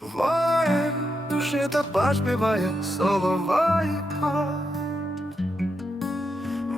В моїй душі тепер співає соловейко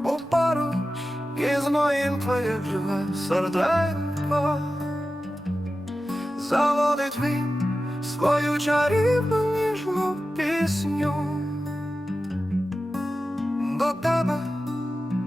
Бо поруч із моїм твоє живе серденько. Заводить він свою чарівну ніжну пісню. До тебе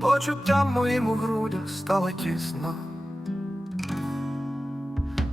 почуття моїм у грудях стало тісно.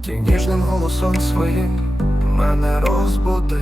Ти ніжним голосом своїм мене розбудиш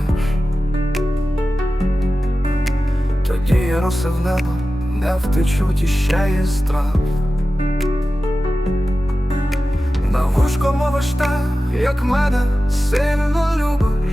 Тоді я роси в небо не втечуть іще є страх На вушко мовиш так, як мене сильно любиш.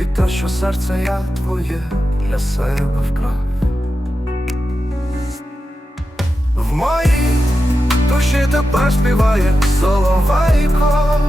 І те, що серце я твоє для себе вкрав. В моїй душі тепер співає соловейко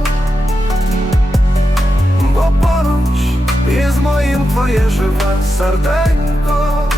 серденько.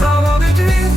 Заводить він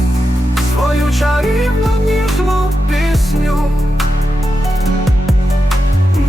свою чарівну ніжну пісню.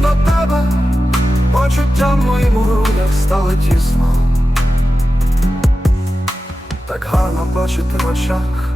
До тебе почуття моїм у грудях стало тісно. Так гарно бачити в очах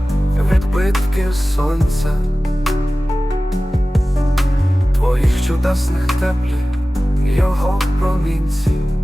відбитки сонця. Твоїх чудесних теплих його промінців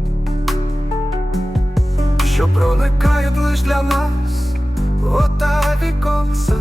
Що проникають лиш для нас. В оте віконце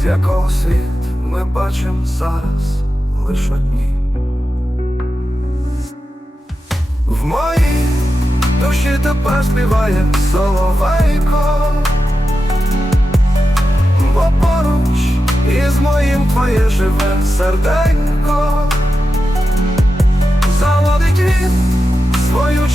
З якого світ ми бачимо зараз? Лиш одні. В моїй душі тепер співає соловейко. Бо поруч із моїм твоє живе серденько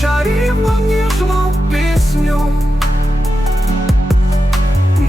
чарівну ніжну пісню.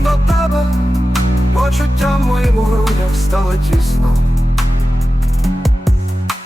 До тебе почуття моїм у грудях стало тісно.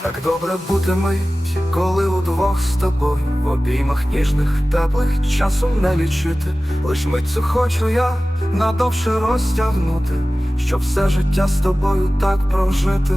Так добре бути мить, коли удвох з тобою В обіймах ніжних, теплих часом не лічити Лиш мить цю хочу я надовше розтягнути Щоб все життя з тобою так прожити.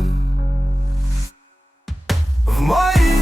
В моїй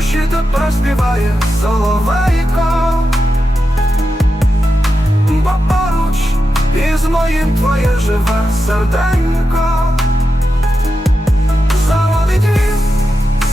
душі тепер співає соловейко. Бо поруч із моїм твоє живе серденько. Заводить він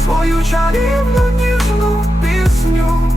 свою чарівну ніжну пісню.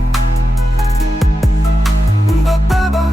До тебе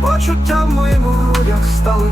почуття в моїм грудях стало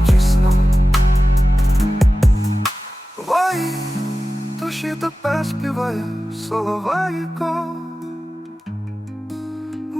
душі тепер співає соловейко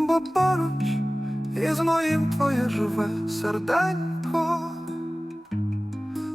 Бо поруч із моїм твоє живе серденько.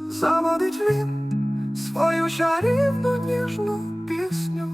Заводить він свою чарівну ніжну пісню.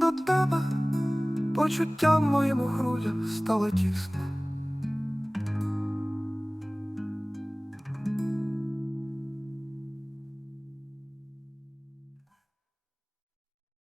До тебе почуття в моєму грудях стало тісно